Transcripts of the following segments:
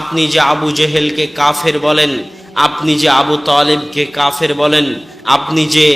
আপনি যে আবু জেহেলকে কাফের বলেন, আপনি যে আবু তালেবকে কাফের বলেন, আপনি যে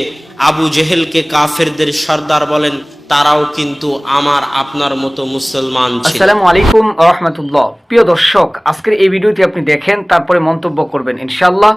আবু জেহেলকে কাফেরদের সর্দার বলেন, তারাও কিন্তু আমার, আপনার মতো মুসলমান আসসালামু আলাইকুম রহমতুল্লাহ। প্রিয় দর্শক, আজকের এই ভিডিওটি আপনি দেখেন, তারপরে মন্তব্য করবেন ইনশাল্লাহ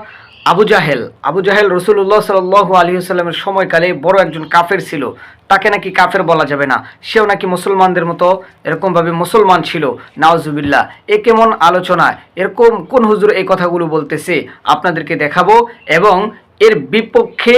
আবু জাহেল। আবু জাহেল রসুল্লাহ সাল আলী সাল্লামের সময়কালে বড় একজন কাফের ছিল। তাকে নাকি কাফের বলা যাবে না। সেও নাকি মুসলমানদের মতো এরকমভাবে মুসলমান ছিল। নাওজুবিল্লাহ এ কেমন আলোচনা? এরকম কোন হুজুর এই কথাগুলো বলতেছে? আপনাদেরকে দেখাবো। এবং এর বিপক্ষে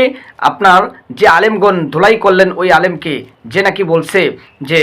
আপনার যে আলেমগণ ধুলাই করলেন ওই আলেমকে, যে নাকি বলছে যে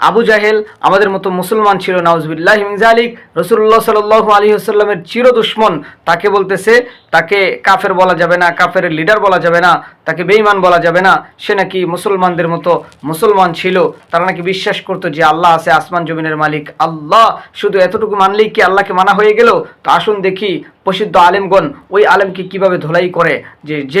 আবু জাহেল আমাদের মতো মুসলমান ছিল, নাউজবিল্লাহ মিনজালিক রসুল্লাহ সাল আলী আসাল্লামের চির দুশ্মন তাকে বলতেছে, তাকে কাফের বলা যাবে না কাফের লিডার বলা যাবে না, তাকে বেঈমান বলা যাবে না। সে নাকি মুসলমানদের মতো মুসলমান ছিল। তারা নাকি বিশ্বাস করতো যে আল্লাহ আছে, আসমান জমিনের মালিক। আল্লাহ শুধু এতটুকু মানলেই কি আল্লাহকে মানা হয়ে গেল? তো আসুন দেখি প্রসিদ্ধ আলেমগণ ওই আলেমকে কীভাবে ধোলাই করে যে যে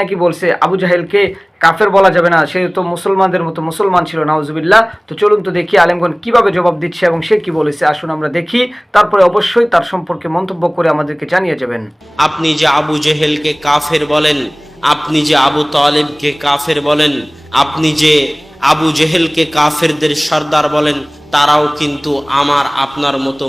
নাকি বলছে আবু জাহেলকে কাফের বলা যাবে না, সে তো মুসলমানদের মতো মুসলমান ছিল, নাউজুবিল্লাহ। তো চলুন তো দেখি আলেমগণ কীভাবে জবাব দিচ্ছে এবং সে কি বলেছে? আসুন আমরা দেখি। তারপরে অবশ্যই তার সম্পর্কে মন্তব্য করে আমাদেরকে জানিয়ে যাবেন। আপনি যে আবু জেহেলকে কাফের বলেন, আপনি যে আবু তালেবকে কাফের বলেন, আপনি যে আবু জেহেলকে কাফেরদের সর্দার বলেন, তারাও কিন্তু আমার, আপনার মতো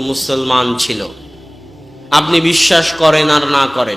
মুসলমান ছিল। আপনি বিশ্বাস করেন আর না করেন।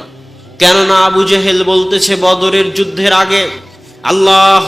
কেননা আবু জেহেল বলতেছে বদরের যুদ্ধের আগে আল্লাহ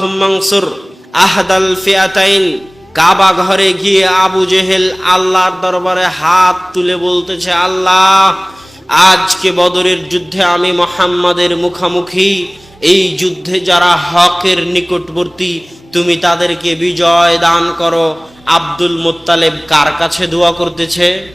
আহদাল ফিয়াতাইন কাবা ঘরে গিয়ে আবু জেহেল আল্লাহর দরবারে হাত তুলে বলতেছে, আল্লাহ, আজকে বদরের যুদ্ধে আমি মোহাম্মদের মুখামুখি। এই যুদ্ধে যারা হকের নিকটবর্তী, তুমি তাদেরকে বিজয় দান করো। আব্দুল মোত্তালেব কার কাছে দোয়া করতেছে?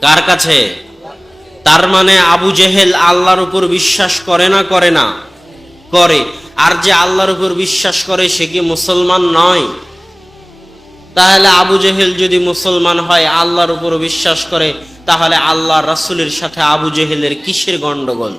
কার কাছে? তার মানে আবু জেহেল আল্লাহর উপর বিশ্বাস করে না করে না? করে। আর যে আল্লাহর উপর বিশ্বাস করে, সে কি মুসলমান নয়? তাহলে আবু জেহেল যদি মুসলমান হয়, আল্লাহর উপর বিশ্বাস করে, তাহলে আল্লাহ রাসূলের সাথে আবু জেহেলের কিসের গন্ডগোল?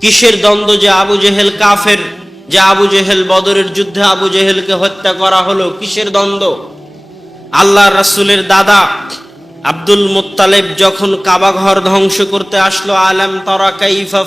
কিসের দ্বন্দ্ব যে আবু জেহেল কাফের, যে আবু জেহেল বদরের যুদ্ধে আবু জেহেলকে হত্যা করা হলো, কিসের দ্বন্দ্ব? আল্লাহ রাসূলের দাদা আব্দুল মুত্তালেব যখন কাবা ঘর ধ্বংস করতে আসলো, আলাম তারা কাইফা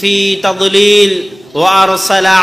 ফি তাদলিল। ওয়া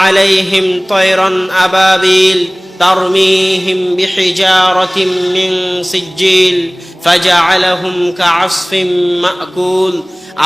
عليهم طيرا তায়রান ترميهم তারমিহিম من سجيل فجعلهم كعصف কাআসফিম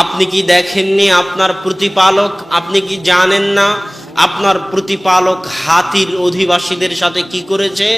আপনি কি দেখেননি আপনার প্রতিপালক? আপনি কি জানেন না আপনার প্রতিপালক হাতির অধিবাসীদের সাথে কি করেছে?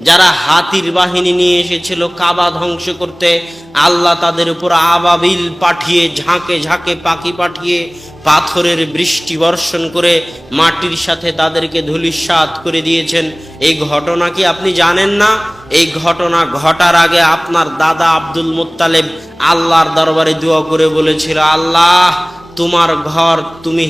যারা হাতির বাহিনী নিয়ে এসেছিল কাবা ধ্বংস করতে, আল্লাহ তাদের উপর আবাবিল পাঠিয়ে, ঝাঁকে ঝাঁকে পাখি পাঠিয়ে, পাথরের বৃষ্টি বর্ষণ করে মাটির সাথে তাদেরকে ধুলিস্বাত করে দিয়েছেন। এই ঘটনা কি আপনি জানেন না? এই ঘটনা ঘটার আগে আপনার দাদা আব্দুল মুত্তালেব আল্লাহর দরবারে দোয়া করে বলেছিল, আল্লাহ তোমার ঘর তুমি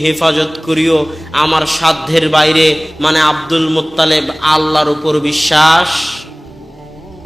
হেফাজত করিও, আমার সাধ্যের বাইরে মানে আব্দুল মোত্তালেব আল্লাহর উপর বিশ্বাস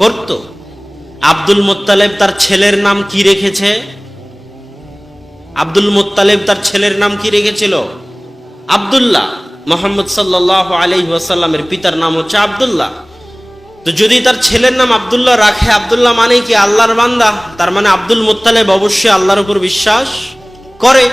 করত। আব্দুল মোত্তালেব তার ছেলের নাম কি রেখেছে? আব্দুল মোত্তালেব তার ছেলের নাম কি রেখেছিল? আব্দুল্লাহ মোহাম্মদ সাল্লাহ আলি ওয়াসাল্লামের পিতার নাম হচ্ছে আব্দুল্লাহ। তো যদি তার ছেলের নাম আবদুল্লাহ রাখে, আব্দুল্লাহ মানে কি? আল্লাহর বান্দা। তার মানে আব্দুল মোত্তালেব অবশ্যই আল্লাহর উপর বিশ্বাস করে।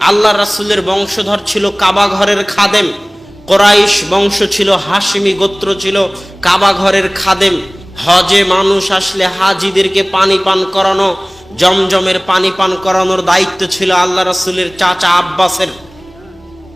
আল্লাহ রাসুলের বংশধর ছিল কাবা ঘরের খাদেম, কোরাইশ বংশ ছিল হাসিমি গোত্র ছিল, কাবা ঘরের খাদেম। হজে মানুষ আসলে হাজিদেরকে পানি পান করানো, জমজমের পানি পান করানোর দায়িত্ব ছিল আল্লাহ রাসুলের চাচা আব্বাসের।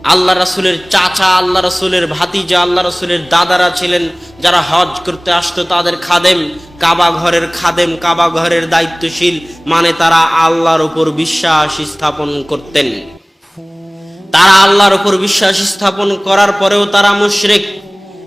আল্লাহ রাসুলের চাচা, আল্লাহ রাসুলের ভাতিজা, আল্লাহ রাসুলের দাদারা ছিলেন যারা হজ করতে আসতো তাদের খাদেম কাবা ঘরের খাদেম, কাবা ঘরের দায়িত্বশীল মানে তারা আল্লাহর উপর বিশ্বাস স্থাপন করতেন। তারা আল্লাহর উপর বিশ্বাস স্থাপন করার পরেও তারা মুশরিক।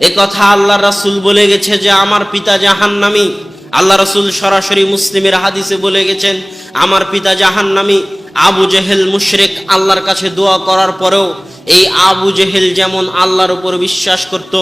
এ কথা আল্লাহ রাসুল বলে গেছে যে, আমার পিতা জাহান জাহান্নামী। আল্লাহ রাসুল সরাসরি মুসলিমের হাদিসে বলে গেছেন, আমার পিতা জাহান্নামী, আবু জেহেল মুশরিক। আল্লাহর কাছে দোয়া করার পরেও এই আবু জেহেল যেমন আল্লাহর উপর বিশ্বাস করত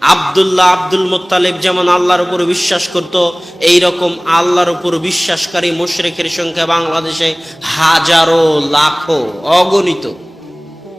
আব্দুল্লাহ আব্দুল মোত্তালেব যেমন আল্লাহর উপর বিশ্বাস করত এই রকম আল্লাহর উপর বিশ্বাসকারী মুশরিকের সংখ্যা বাংলাদেশে হাজারো লাখো অগণিত।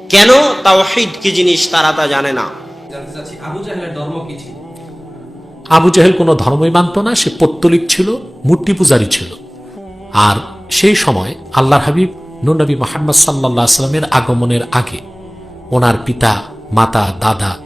কেন? তাওহীদ কি জিনিস তারা তা জানে না। আবু জাহেলের ধর্ম কি ছিল? আবু জাহেল কোনো ধর্মই মানত না সে পত্তলিক ছিল মূর্তি পূজারী ছিল। আর সেই সময় আল্লাহর হাবিব নবী মোহাম্মদ সাল্লাহ আসলামের আগমনের আগে ওনার পিতা মাতা দাদা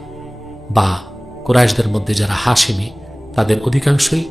বা কোরআশদের মধ্যে যারা হাসেমি তাদের অধিকাংশই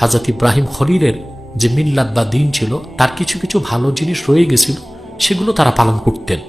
হাজরত ইব্রাহিম খলিলের যে মিল্লাত বা দিন ছিল, তার কিছু কিছু ভালো জিনিস রয়ে গেছিল, সেগুলো তারা পালন করতেন।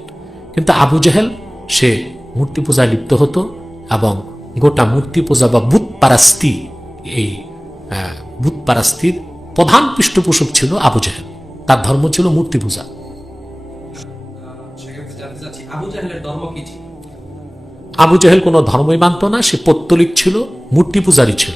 কিন্তু আবু জাহেল, সে মূর্তি পূজায় লিপ্ত হতো এবং গোটা মূর্তি পূজা বা বুত পারাস্তি, এই বুত পারাস্তির প্রধান পৃষ্ঠপোষক ছিল আবু জাহেল। তার ধর্ম ছিল মূর্তি পূজা। আবু জাহেলের ধর্ম কি ছিল? আবু জাহেল কোনো ধর্মই মানত না, সে পত্তলিক ছিল, মূর্তি পূজারী ছিল।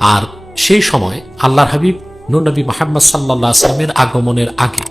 আর সেই সময় আল্লাহর হাবিব নবী মোহাম্মদ সাল্লাহ আসলামের আগমনের আগে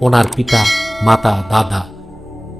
ওনার পিতা, মাতা, দাদা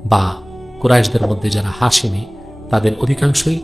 বা কুরাইশদের মধ্যে যারা হাসেনি তাদের অধিকাংশই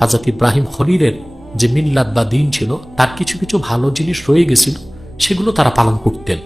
হাজরত ইব্রাহিম হরিরের যে মিল্লাত বা দিন ছিল, তার কিছু কিছু ভালো জিনিস রয়ে গেছিল, সেগুলো তারা পালন করতেন।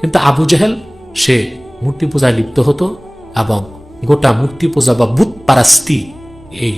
কিন্তু আবু জাহেল, সে মূর্তি পূজায় লিপ্ত হতো এবং গোটা মূর্তি পূজা বা বুত পারাস্তি এই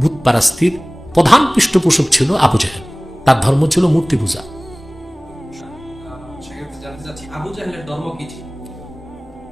বুত পারাস্তির প্রধান পৃষ্ঠপোষক ছিল আবু জাহেল। তার ধর্ম ছিল মূর্তি পূজা।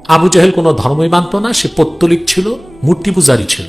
আবু জাহেল কোনো ধর্মই মানত না সে পত্তলিক ছিল মূর্তি পূজারী ছিল।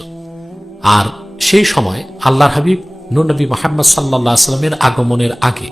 আর সেই সময় আল্লাহর হাবিব নবী মোহাম্মদ সাল্লাহ আসলামের আগমনের আগে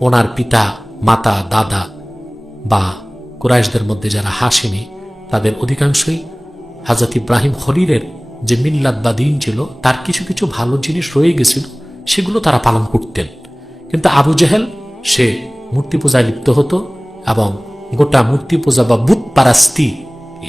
ওনার পিতা মাতা দাদা বা কুরাইশদের মধ্যে যারা হাসেনি তাদের অধিকাংশই হাজরত ইব্রাহিম খলিলের যে মিল্লাত বা দিন ছিল, তার কিছু কিছু ভালো জিনিস রয়ে গেছিল, সেগুলো তারা পালন করতেন। কিন্তু আবু জাহেল, সে মূর্তি পূজায় লিপ্ত হতো এবং গোটা মূর্তি পূজা বা বুত পারাস্তি,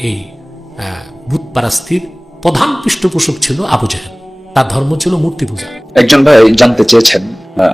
এই বুত পারাস্তির প্রধান পৃষ্ঠপোষক ছিল আবু জাহেল। তার ধর্ম ছিল মূর্তি পূজা। একজন ভাই জানতে চেয়েছেন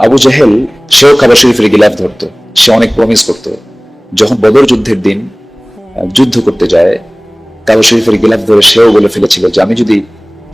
আবু জাহেল সেও কাবা শরীফের গিলাফ ধরতো, সে অনেক প্রমিস করত, যখন বদর যুদ্ধের দিন যুদ্ধ করতে যায় কাবা শরীফের গিলাফ ধরে সেও বলে ফেলেছিল যে আমি যদি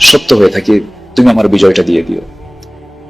সত্য হয়ে থাকি, তুমি আমার বিজয়টা দিয়ে দিও।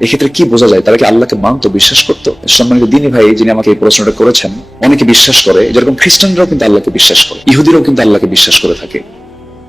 এক্ষেত্রে কি বোঝা যায়? তারা কি আল্লাহকে মানতো, বিশ্বাস করতো? সম্মানিত দিনী ভাই, যিনি আমাকে এই প্রশ্নটা করেছেন, অনেকে বিশ্বাস করে, যেরকম খ্রিস্টানরাও কিন্তু আল্লাহকে বিশ্বাস করে, ইহুদিরাও কিন্তু আল্লাহকে বিশ্বাস করে থাকে।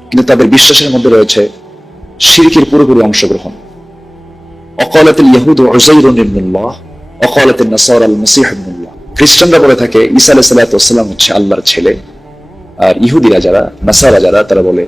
কিন্তু তাদের বিশ্বাসের মধ্যে রয়েছে শিরকের পুরোপুরি অংশগ্রহণ। অকালাত ইয়াহুদ উজাইর ইবনুল্লাহ নাসার আল মসিহ খ্রিস্টানরা বলে থাকে আলাইহিস সালাতু ওয়াসসালাম হচ্ছে আল্লাহর ছেলে। আর ইহুদিরা যারা, নাসারা যারা, তারা বলে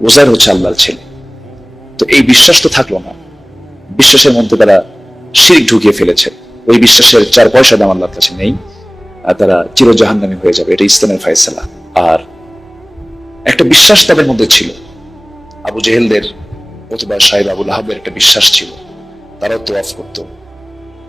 উজাইর হচ্ছে আল্লাহর ছেলে। তো এই বিশ্বাস তো থাকল না। বিশ্বাসের মধ্যে তারা শিরিক ঢুকিয়ে ফেলেছে। ওই বিশ্বাসের চার পয়সা দাম আল্লাহর কাছে নেই, আর তারা চিরজাহান্নামী হয়ে যাবে। এটা ইসলামের ফয়সালা। আর একটা বিশ্বাস তাদের মধ্যে ছিল। আবু জেহেলদের অথবা সাহেব আবুল আহাবের একটা বিশ্বাস ছিল। তারাও তোয়াফ করত।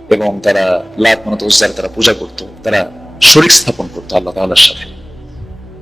এবং তারা লাত মানত তারা পূজা করত। তারা শরিক স্থাপন করতো আল্লাহ তাআলার সাথে।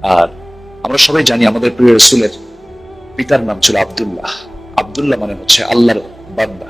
আর আমরা সবাই জানি আমাদের প্রিয় রসুলের পিতার নাম ছিল আব্দুল্লাহ। আব্দুল্লাহ মানে হচ্ছে আল্লাহর বান্দা।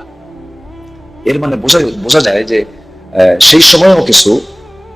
এর মানে বোঝা বোঝা যায় যে সেই সময়ও কিছু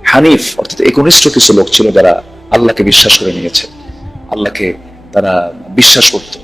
হানিফ, অর্থাৎ একনিষ্ঠ কিছু লোক ছিল যারা আল্লাহকে বিশ্বাস করে নিয়েছে। আল্লাহকে তারা বিশ্বাস করত।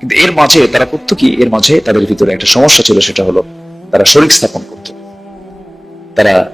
কিন্তু এর মাঝে তারা করতো কি? এর মাঝে তাদের ভিতরে একটা সমস্যা ছিল, সেটা হলো তারা শরিক স্থাপন করত। তারা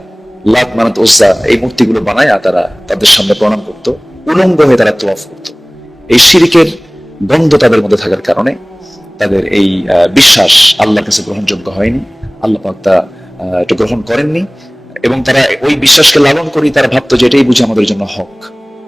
লাত মানাত ওজ্জা এই মূর্তিগুলো বানায় তারা তাদের সামনে প্রণাম করত। উলঙ্গ হয়ে তারা তোয়াফ করত। এই শিরিকের গন্ধ তাদের মধ্যে থাকার কারণে তাদের এই বিশ্বাস আল্লাহর কাছে গ্রহণযোগ্য হয়নি। আল্লাহ পাক তা এটা গ্রহণ করেননি এবং তারা ওই বিশ্বাসকে লালন করি তারা ভাবতো যে এটাই বুঝি আমাদের জন্য হক।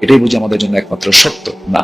এটাই বুঝি আমাদের জন্য একমাত্র সত্য। না,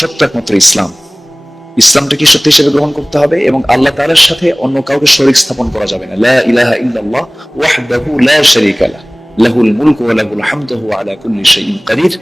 সত্য একমাত্র ইসলাম। ইসলামটাকে সত্য হিসেবে গ্রহণ করতে হবে এবং আল্লাহ তাআলার সাথে অন্য কাউকে শরীক স্থাপন করা যাবে না। লা ইলাহা ইল্লাল্লাহ ওয়াহদাহু লা শারীকা লাহ। লাহুল মুলকু ওয়া লাহুল হামদু ওয়া আলা কুল্লি শাইইন কাদির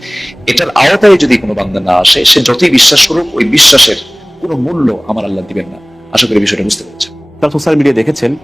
এটার আওতায় যদি কোনো বান্দা না আসে, সে যতই বিশ্বাস করুক, ওই বিশ্বাসের কোনো মূল্য আমার আল্লাহ দিবেন না। আশা করি বিষয়টা বুঝতে পেরেছেন। তার সোশ্যাল মিডিয়া দেখেছেন,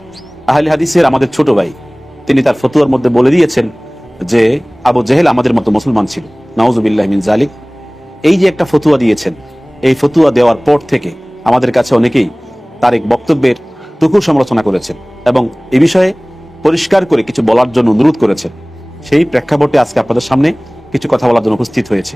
আহলে হাদিসের আমাদের ছোট ভাই, তিনি তার ফতুয়ার মধ্যে বলে দিয়েছেন যে, আবু জেহেল আমাদের মতো মুসলমান ছিল। নওয়াজুবিল্লাহ মিন জালিক। এই যে একটা ফতুয়া দিয়েছেন, এই ফতুয়া দেওয়ার পর থেকে আমাদের কাছে অনেকেই তার এক বক্তব্যের টুকু সমালোচনা করেছেন এবং এ বিষয়ে পরিষ্কার করে কিছু বলার জন্য অনুরোধ করেছেন সেই প্রেক্ষাপটে আজকে আপনাদের সামনে কিছু কথা বলার জন্য উপস্থিত হয়েছে।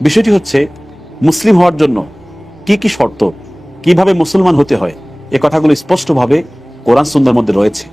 বিষয়টি হচ্ছে, মুসলিম হওয়ার জন্য কি কি শর্ত, কীভাবে মুসলমান হতে হয়, এ কথাগুলো স্পষ্টভাবে কোরআন সুন্দর মধ্যে রয়েছে।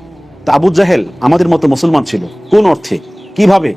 তা আবু জাহেল আমাদের মতো মুসলমান ছিল, কোন অর্থে, কীভাবে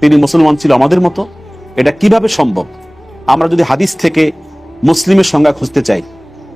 তিনি মুসলমান ছিল আমাদের মতো, এটা কীভাবে সম্ভব? আমরা যদি হাদিস থেকে মুসলিমের সংজ্ঞা খুঁজতে চাই,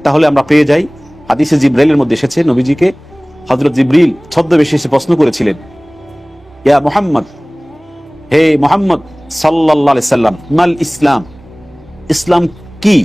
তাহলে আমরা পেয়ে যাই। হাদিসে জিব্রাইলের মধ্যে এসেছে নবীজিকে হজরত জিব্রিল ছদ্মবেশে এসে প্রশ্ন করেছিলেন, ইয়া মোহাম্মদ, হে মোহাম্মদ সাল্লাহ সাল্লাম, মাল ইসলাম ইসলাম কি?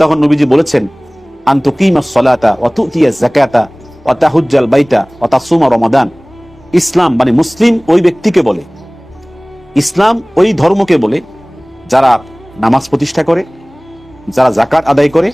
তখন নবীজি বলেছেন, আন্তু কিমা সলাতা অতুতিয়া জাকাতা অতাহুজ্জাল বাইতা অতাসুমা রমাদান। ইসলাম মানে মুসলিম ওই ব্যক্তিকে বলে, ইসলাম ওই ধর্মকে বলে যারা নামাজ প্রতিষ্ঠা করে, যারা জাকাত আদায় করে,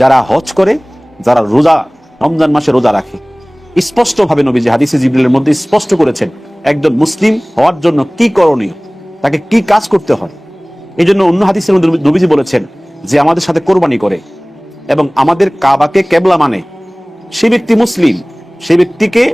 যারা হজ করে, যারা রোজা রমজান মাসে রোজা রাখে। স্পষ্টভাবে নবীজি হাদিসে জিবরিলের মধ্যে স্পষ্ট করেছেন, একজন মুসলিম হওয়ার জন্য কি করণীয়? তাকে কি কাজ করতে হয়? এই জন্য অন্য হাদিসের মধ্যে নবীজি বলেছেন যে, আমাদের সাথে কোরবানি করে এবং আমাদের কাবাকে কেবলা মানে। সে ব্যক্তি মুসলিম, সে ব্যক্তিকে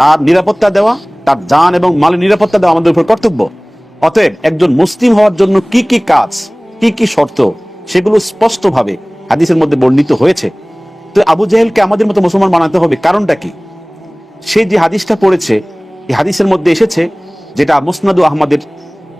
তার নিরাপত্তা দেওয়া, তার জান এবং মালের নিরাপত্তা দেওয়া আমাদের উপর কর্তব্য। অতএব একজন মুসলিম হওয়ার জন্য কি কি কাজ, কি কি শর্ত, সেগুলো স্পষ্টভাবে হাদিসের মধ্যে বর্ণিত হয়েছে। তো আবু জাহেলকে আমাদের মতো মুসলমান বানাতে হবে। কারণটা কি? সে যে হাদিসটা পড়েছে, এই হাদিসের মধ্যে এসেছে যেটা মুসনাদু আহমদের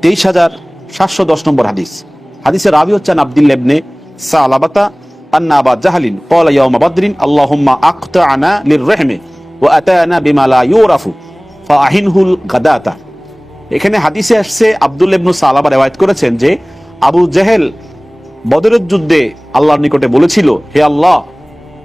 তেইশ হাজার সাতশো দশ নম্বর হাদিস। হাদিসের আবি হচ্ছেন আবদুল্লা ইবনে সালাবাতা, আন্না আবা জাহালিন কলা ইয়াউমা বাদরিন, আল্লাহুম্মা আকতা আনা লির রহমে ও আতায়ানা বিমা লা ইউরাফু ফা আহিনহুল গাদাতা। এখানে হাদিসে আসছে আব্দুল ইবনু সালাবা রেওয়ায়ত করেছেন যে, আবু জেহেল বদরের যুদ্ধে আল্লাহর নিকটে বলেছিল, হে আল্লাহ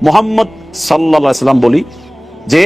মোহাম্মদ সাল্লা সাল্লাম বলি যে,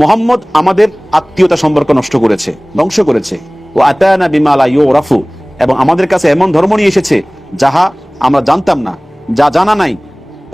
মোহাম্মদ আমাদের আত্মীয়তা সম্পর্ক নষ্ট করেছে, ধ্বংস করেছে। ও আতায়না বিমালা ইউ রাফু এবং আমাদের কাছে এমন ধর্ম নিয়ে এসেছে যাহা আমরা জানতাম না, যা জানা নাই,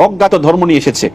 অজ্ঞাত ধর্ম নিয়ে এসেছে।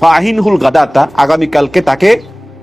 ফাহিনহুল গাদাতা, আগামীকালকে তাকে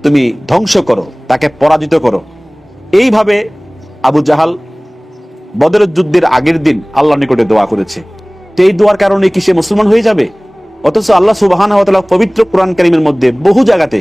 তুমি ধ্বংস করো, তাকে পরাজিত করো। এইভাবে আবু জাহাল বদরের যুদ্ধের আগের দিন আল্লাহ নিকটে দোয়া করেছে। তো এই দোয়ার কারণে কি সে মুসলমান হয়ে যাবে? অথচ আল্লাহ সুবাহান পবিত্র কোরআন কারিমের মধ্যে বহু জায়গাতে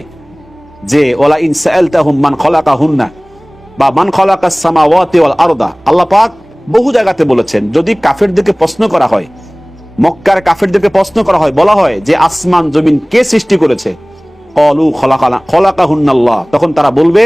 যে ওলা ইন সাআলতাহুম মান খলাকাহুন্না বা মান খলাকাস সামাওয়াতি ওয়াল আরদা, আল্লাহ পাক বহু জায়গাতে বলেছেন, যদি কাফেরদেরকে প্রশ্ন করা হয়, মক্কার কাফেরদেরকে প্রশ্ন করা হয়, বলা হয় যে, আসমান, জমিন কে সৃষ্টি করেছে? কলু খলাকালা খলাকাহুন্নাল্লাহ। তখন তারা বলবে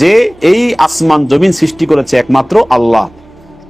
যে, এই আসমান, জমিন সৃষ্টি করেছে একমাত্র আল্লাহ।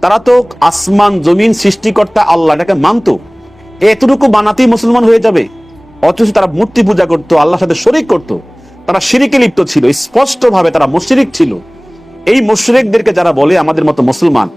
তারা তো আসমান, জমিন সৃষ্টিকর্তা আল্লাহ এটাকে মানতো। এতটুকু বানাতেই মুসলমান হয়ে যাবে। অথচ তারা মূর্তি পূজা করতো, আল্লাহর সাথে শরিক করত। তারা সিরিকে লিপ্ত ছিল, স্পষ্টভাবে তারা মুশরিক ছিল। এই মুশরিকদেরকে যারা বলে আমাদের মতো মুসলমান,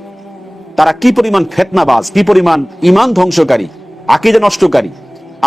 তারা কি পরিমাণ ফেতনাবাজ, কি পরিমাণ ইমান ধ্বংসকারী, আকিদা নষ্টকারী?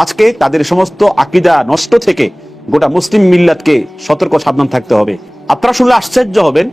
আজকে তাদের সমস্ত আকিদা নষ্ট থেকে গোটা মুসলিম মিল্লাতকে সতর্ক সাবধান থাকতে হবে। আপনারা শুনলে আশ্চর্য হবেন,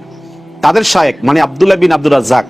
তাদের শায়েক মানে আব্দুল্লাহ বিন আব্দুর রাজ্জাক,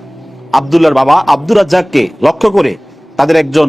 আব্দুল্লাহর বাবা আব্দুর রাজ্জাককে লক্ষ্য করে তাদের একজন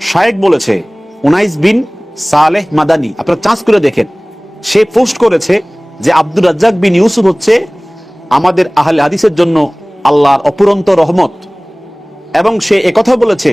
শায়েক বলেছে, উনাইস বিন সালেহ মাদানি, আপনারা চান্স করে দেখেন। সে পোস্ট করেছে যে আব্দুর রাজ্জাক বিন ইউসুফ হচ্ছে আমাদের আহলে হাদিসের জন্য আল্লাহর অপুরন্ত রহমত। এবং সে একথা বলেছে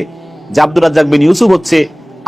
যে আব্দুর রাজ্জাক বিন ইউসুফ হচ্ছে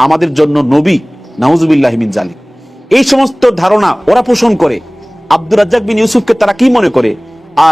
আমাদের জন্য নবী, নাউজুবিল্লাহ মিন এই সমস্ত ধারণা ওরা পোষণ করে। আব্দুর রাজ্জাক বিন ইউসুফকে তারা কি মনে করে?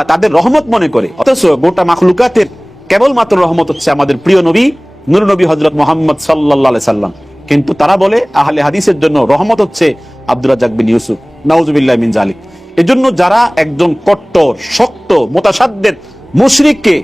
তাদের রহমত মনে করে। অথচ গোটা মাখলুকাতের কেবলমাত্র রহমত হচ্ছে আমাদের প্রিয় নবী নুর নবী হজরত মোহাম্মদ সাল্লাহ সাল্লাম। কিন্তু তারা বলে, আহলে হাদিসের জন্য রহমত হচ্ছে আব্দুর রাজ্জাক বিন ইউসুফ। নাউজুবিল্লাহ মিন জালিক এজন্য যারা একজন কট্টর, শক্ত, মোতাসাদ্দেদ মুশরিককে,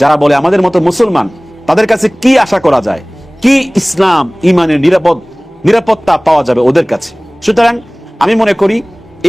যারা বলে আমাদের মতো মুসলমান, তাদের কাছে কি আশা করা যায়? কি ইসলাম, ইমানের নিরাপদ, নিরাপত্তা পাওয়া যাবে ওদের কাছে? সুতরাং আমি মনে করি,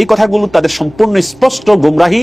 এই কথাগুলো তাদের সম্পূর্ণ স্পষ্ট, গুমরাহী,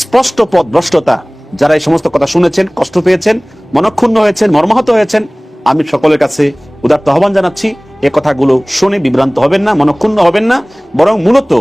স্পষ্ট পথ, ভ্রষ্টতা যারা এই সমস্ত কথা শুনেছেন, কষ্ট পেয়েছেন, মনক্ষুণ্ণ হয়েছেন, মর্মাহত হয়েছেন, আমি সকলের কাছে উদার্ত আহ্বান জানাচ্ছি, এ কথাগুলো শুনে বিভ্রান্ত হবেন না, মনক্ষুণ্ণ হবেন না, বরং মূলত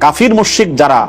কাফির মুশরিক যারা,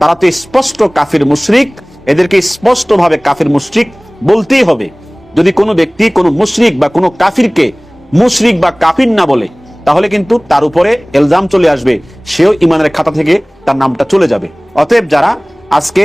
তারা তো স্পষ্ট কাফির মুশরিক, এদেরকে স্পষ্টভাবে কাফির মুশরিক বলতেই হবে। যদি কোনো ব্যক্তি, কোনো মুশরিক বা কোনো কাফিরকে মুশরিক বা কাফির না বলে, তাহলে কিন্তু তার উপরে এলজাম চলে আসবে, সেও ইমানের খাতা থেকে তার নামটা চলে যাবে। অতএব যারা আজকে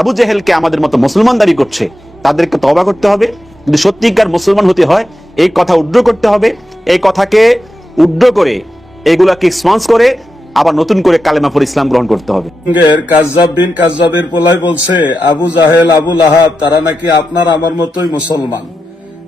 আবু জেহেলকে আমাদের মতো মুসলমান দাবি করছে, তাদেরকে তবা করতে হবে। যদি সত্যিকার মুসলমান হতে হয়, এই কথা উড্র করতে হবে। এই কথাকে উড্র করে, এগুলাকে স্পন্স করে আবার নতুন করে কালেমা পর ইসলাম গ্রহণ করতে হবে। বিন কাজ্জাবের পোলাই বলছে, আবু জাহেল, আবু লাহাব, তারা নাকি আপনার আমার মতোই মুসলমান।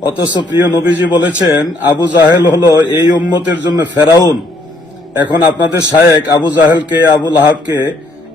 অথচ প্রিয় নবীজি বলেছেন, আবু জাহেল হলো এই উম্মতের জন্য ফেরাউন। এখন আপনাদের শায়েক আবু জাহেলকে, আবু লাহাবকে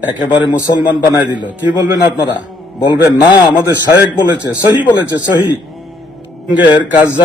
একেবারে মুসলমান বানাই দিল। কি বলবেন আপনারা? বলবেন, না, আমাদের শায়েক বলেছে, সহি বলেছে, সহি।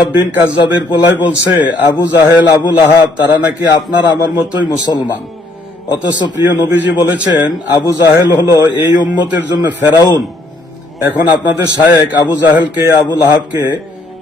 বিন আবু জাহেল, আবু লাহাব, তারা নাকি আপনার আমার মতোই মুসলমান। অথচ প্রিয় বলেছেন, আবু জাহেল হলো এই জন্য ফেরাউন। এখন আপনাদের আবু লাহাবকে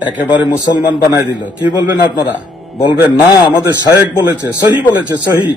একেবারে মুসলমান বানাই দিল। কি বলবেন আপনারা? বলবেন, না, আমাদের শায়েক বলেছে, সহি বলেছে, সহি।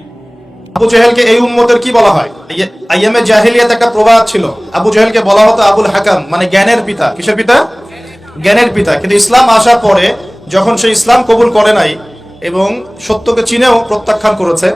আবু জাহেলকে এই উম্মতের কি বলা হয়? আইয়া- আইয়ামে জাহিলিয়াত একটা প্রবাদ ছিল। আবু জাহেলকে বলা হতো আবুল হাকাম মানে জ্ঞানের পিতা। কিসের পিতা? জ্ঞানের পিতা। কিন্তু ইসলাম আসার পরে যখন সে ইসলাম কবুল করে নাই এবং সত্যকে চিনেও প্রত্যাখ্যান করেছে,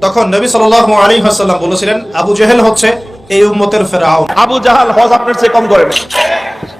তখন নবী সাল্লাল্লাহু আলাইহি ওয়াসাল্লাম বলেছিলেন, আবু জাহেল হচ্ছে এই উম্মতের ফেরাউন। আবু জাহাল হজ আপনার চেয়ে কম করে না।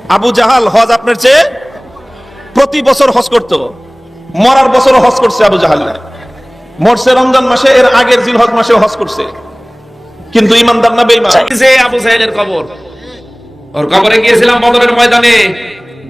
আবু জাহাল হজ আপনার চেয়ে প্রতি বছর হজ করত। মরার বছর হজ করছে আবু জাহাল। মরছে রমজান মাসে এর আগের জিল হজ মাসে হজ করছে। কিন্তু ইমানদার না বেঈমান? যে আবু সাহেলের কবর। ওর কবরে গিয়েছিলাম বদরের ময়দানে।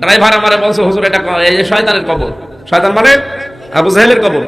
ড্রাইভার আমারে বলছে হুজুর এটা এই যে শয়তানের কবর। শয়তান মানে? আবু সাহেলের কবর।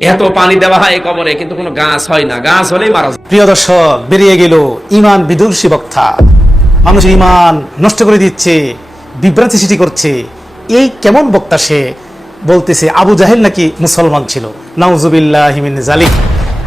এত পানি দেওয়া হয় এই কবরে কিন্তু কোনো গাছ হয় না। গাছ হলেই মারা যায়। প্রিয় দর্শক বেরিয়ে গেল ইমান বিদুর্ষী বক্তা। মানুষের ইমান নষ্ট করে দিচ্ছে বিভ্রান্তি সৃষ্টি করছে। এই কেমন বক্তা সে? বলতেছে আবু জাহেল নাকি মুসলমান ছিল? নাউজুবিল্লাহ জালিক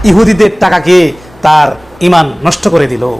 ইহুদিদের টাকাকে তার ইমান নষ্ট করে দিল।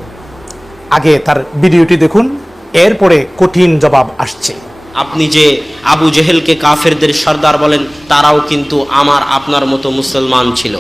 আগে তার ভিডিওটি দেখুন এরপরে কঠিন জবাব আসছে। আপনি যে আবু জেহেলকে কাফেরদের সর্দার বলেন তারাও কিন্তু আমার আপনার মতো মুসলমান ছিল।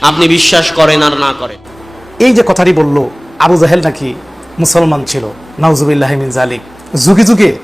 আপনি বিশ্বাস করেন আর না করেন। এই যে কথাটি বলল আবু জাহেল নাকি মুসলমান ছিল? নাউজুবিল্লাহমিন জালিক যুগে যুগে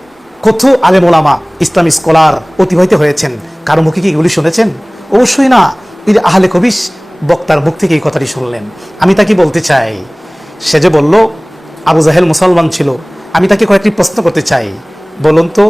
কত আলেম ওলামা, ইসলামী স্কলার অতিবাহিত হয়েছেন? কারও মুখে কি এগুলি শুনেছেন? অবশ্যই না। যে আহলে কবিস বক্তার মুখ থেকে এই কথাটি শুনলেন। আমি তাকে বলতে চাই, সে যে বলল, আবু জাহেল মুসলমান ছিল। আমি তাকে কয়েকটি প্রশ্ন করতে চাই। বলুন তো,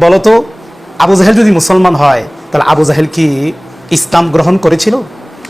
বলো তো, আবু জাহেল যদি মুসলমান হয়, তাহলে আবু জাহেল কি ইসলাম গ্রহণ করেছিল?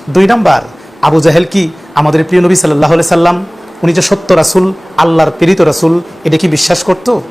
দুই নাম্বার, আবু জাহেল কি আমাদের প্রিয় নবী সাল্লাহ সাল্লাম, উনি যে সত্য রাসুল, আল্লাহর প্রেরিত রাসুল, এটা কি বিশ্বাস করতো?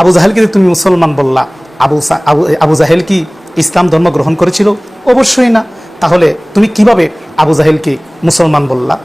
আবু জাহেলকে তুমি মুসলমান বললা, আবু আবু আবু জাহেল কি ইসলাম ধর্ম গ্রহণ করেছিল? অবশ্যই না। তাহলে তুমি কীভাবে আবু জাহেলকে মুসলমান বললা?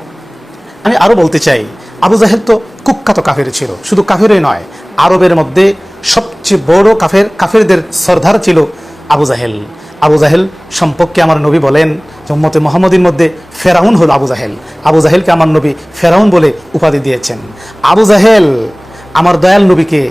আমি আরও বলতে চাই, আবু জাহেল তো কুখ্যাত কাফের ছিল, শুধু কাফেরই নয়, আরবের মধ্যে সবচেয়ে বড় কাফের, কাফেরদের সর্দার ছিল আবু জাহেল। আবু জাহেল সম্পর্কে আমার নবী বলেন যে উম্মতে মোহাম্মদীর মধ্যে ফেরাউন হল আবু জাহেল। আবু জাহেলকে আমার নবী ফেরাউন বলে উপাধি দিয়েছেন। আবু জাহেল, আমার দয়াল নবীকে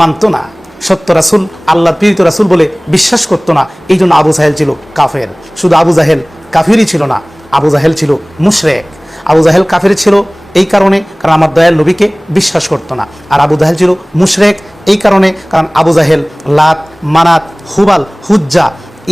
মানত না। সত্য রাসুল, আল্লাহ পীড়িত রাসুল বলে বিশ্বাস করতো না। এই জন্য আবু জাহেল ছিল কাফের। শুধু আবু জাহেল কাফিরই ছিল না, আবু জাহেল ছিল মুশরেক। আবু জাহেল কাফের ছিল এই কারণে কারণ আমার দয়াল নবীকে বিশ্বাস করতো না। আর আবু জাহেল ছিল মুশরেক এই কারণে কারণ আবু জাহেল লাত, মানাত, হুবাল, হুজ্জা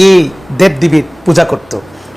এই দেবদেবীর পূজা করত।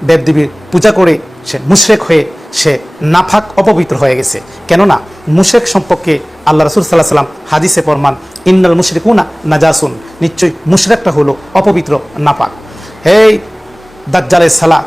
দেবদেবীর পূজা করে সে মুশরেক হয়ে সে নাফাক, অপবিত্র হয়ে গেছে। কেননা মুশরেক সম্পর্কে আল্লাহ রসুল সাল্লাহ সাল্লাম হাদিসে ফরমান ইন্নাল মুশরিকুনা নাজাসুন। নিশ্চয়ই মুশরেকটা হলো অপবিত্র, নাপাক। হেই দাজ্জালের সালা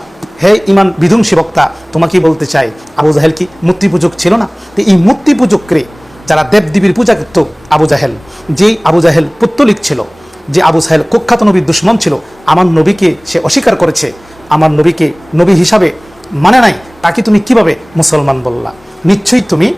হে ইমান বিধ্বংসী বক্তা তোমাকে বলতে চাই? আবু জাহেল কি মূর্তি পূজক ছিল না? তো এই মূর্তি পূজকরে যারা দেবদেবীর পূজা করত আবু জাহেল, যেই আবু জাহেল পুত্তলিক ছিল, যে আবু সাহেল কুখ্যাত নবীর দুশ্মন ছিল, আমার নবীকে সে অস্বীকার করেছে। আমার নবীকে নবী হিসাবে মানে নাই, তাকে তুমি কীভাবে মুসলমান বললা? নিশ্চয়ই তুমি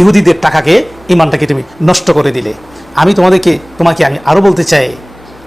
ইহুদিদের টাকাকে ইমানটাকে তুমি নষ্ট করে দিলে। আমি তোমাদেরকে, তোমাকে আমি আরও বলতে চাই,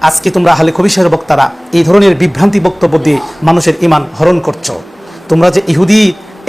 আজকে তোমরা হালে কবিশের বক্তারা এই ধরনের বিভ্রান্তি বক্তব্য দিয়ে মানুষের ইমান হরণ করছ। তোমরা যে ইহুদি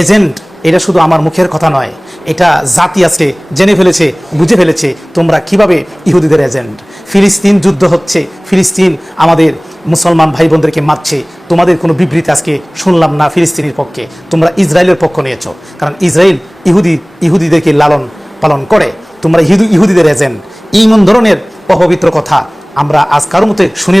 এজেন্ট, এটা শুধু আমার মুখের কথা নয়, এটা জাতি আজকে জেনে ফেলেছে, বুঝে ফেলেছে, তোমরা কীভাবে ইহুদিদের এজেন্ট? ফিলিস্তিন যুদ্ধ হচ্ছে, ফিলিস্তিন আমাদের মুসলমান ভাই বোনদেরকে মারছে তোমাদের কোনো বিবৃতি আজকে শুনলাম না ফিলিস্তিনের পক্ষে। তোমরা ইসরায়েলের পক্ষ নিয়েছ। কারণ ইসরায়েল ইহুদি ইহুদিদেরকে লালন পালন করে। তোমরা ইহুদি ইহুদিদের এজেন্ট ইমন ধরনের অপবিত্র কথা আমরা আজ কারও মতে শুনি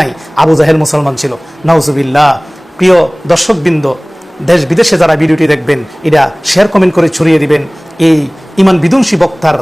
নাই। আবু জাহেল মুসলমান ছিল। নাউজুবিল্লাহ। প্রিয় দর্শকবৃন্দ দেশ বিদেশে যারা ভিডিওটি দেখবেন এটা শেয়ার কমেন্ট করে ছড়িয়ে দিবেন। এই ইমান বিধ্বংসী বক্তার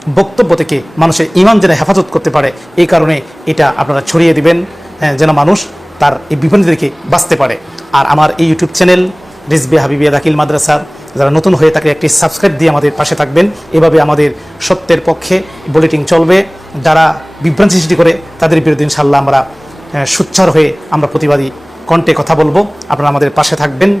বক্তব্য থেকে মানুষের ইমান যেন হেফাজত করতে পারে এই কারণে এটা আপনারা ছড়িয়ে দিবেন। হ্যাঁ, যেন মানুষ তার এই বিভ্রান্তি থেকে বাঁচতে পারে। আর আমার এই ইউটিউব চ্যানেল রিজবে হাবিবিয়া দাখিল মাদ্রাসার যারা নতুন হয়ে থাকে একটি সাবস্ক্রাইব দিয়ে আমাদের পাশে থাকবেন। এভাবে আমাদের সত্যের পক্ষে বুলেটিন চলবে। যারা বিভ্রান্তি সৃষ্টি করে তাদের বিরুদ্ধে ইনশাল্লাহ আমরা আহ, সোচ্চার হয়ে আমরা প্রতিবাদী কণ্ঠে কথা বলব। আপনারা আমাদের পাশে থাকবেন।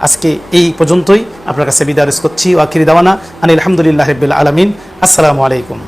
আজকে এই পর্যন্তই। আপনার কাছে বিদারিস করছি। ওয়াকিরি দাওয়ানা আনিল আলহামদুলিল্লাহ রবিল আলমিন। আসসালামু আলাইকুম।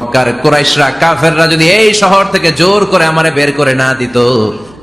কোরাইশরা কাফেররা যদি এই শহর থেকে জোর করে আমারে বের করে না দিত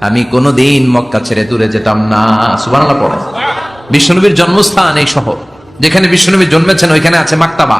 আমি কোনোদিন মক্কা ছেড়ে দূরে যেতাম না। সুবহানাল্লাহ পড়ে। বিশ্বনবীর জন্মস্থান এই শহর। যেখানে বিশ্বনবী জন্মেছেন, ওইখানে আছে মাক্তাবা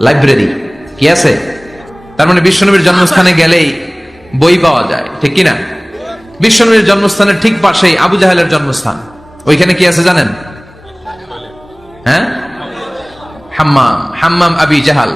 লাইব্রেরি। কি আছে? তার মানে বিশ্বনবীর জন্মস্থানে গেলেই বই পাওয়া যায়, ঠিক কি না বিশ্বনবীর জন্মস্থানের ঠিক পাশেই আবু জাহেলের জন্মস্থান। ওইখানে কি আছে জানেন? হ্যাঁ? হাম্মাম হাম্মাম আবি জাহাল।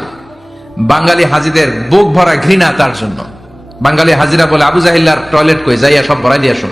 বাঙালি হাজিদের বুক ভরা ঘৃণা তার জন্য। বাঙালি হাজিরা বলে, আবু জাহিল্লার টয়লেট কই? যাইয়া সব ভরাই দিয়ে আসুন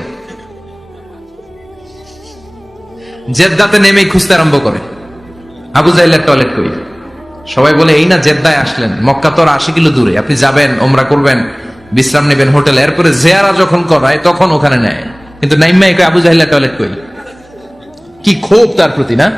জেদ্দাতে নেমেই খুঁজতে আরম্ভ করে। আবু জাহিল্লার টয়লেট কই? সবাই বলে, এই না জেদ্দায় আসলেন। মক্কা তো আশি কিলো দূরে। আপনি যাবেন ওমরা করবেন, বিশ্রাম নেবেন হোটেলে। এরপরে জেয়ারা যখন করায়, তখন ওখানে নেয়। কিন্তু নাইম্মাই কই আবু জাহিল্লার টয়লেট কই? কি ক্ষোভ তার প্রতি, না?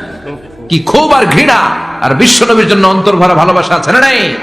কি ক্ষোভ আর ঘৃণা। আর বিশ্বনবীর জন্য অন্তর ভরা ভালোবাসা আছে না নাই?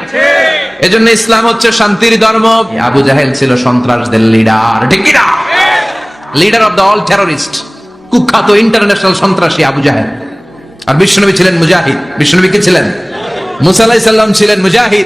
এজন্য ইসলাম হচ্ছে শান্তির ধর্ম। আবু জাহেল ছিল সন্ত্রাসদের লিডার ঠিক কিনা? Leader of the all terrorist কুখ্যাত ইন্টারন্যাশনাল সন্ত্রাসী আবু জাহেল। আর বিশ্বনবী ছিলেন মুজাহিদ। বিশ্বনবী কি ছিলেন? মুসা আলাইহিস সাল্লাম ছিলেন মুজাহিদ।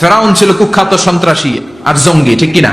ফেরাউন ছিল কুখ্যাত সন্ত্রাসী আর জঙ্গি। ঠিক কিনা?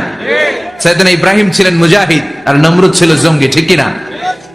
সাইয়েদনা ইব্রাহিম ছিলেন মুজাহিদ আর নমরুদ ছিল জঙ্গি। ঠিক কিনা?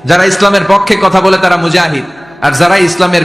যারা ইসলামের পক্ষে কথা বলে তারা মুজাহিদ। আর যারা ইসলামের